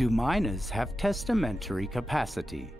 Do minors have testamentary capacity?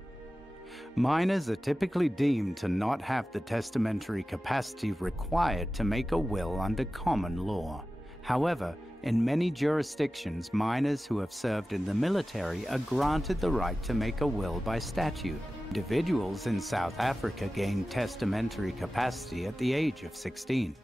Minors are typically deemed to not have the testamentary capacity required to make a will under common law. However, in many jurisdictions, minors who have served in the military are granted the right to make a will by statute. Individuals in South Africa gain testamentary capacity at the age of 16.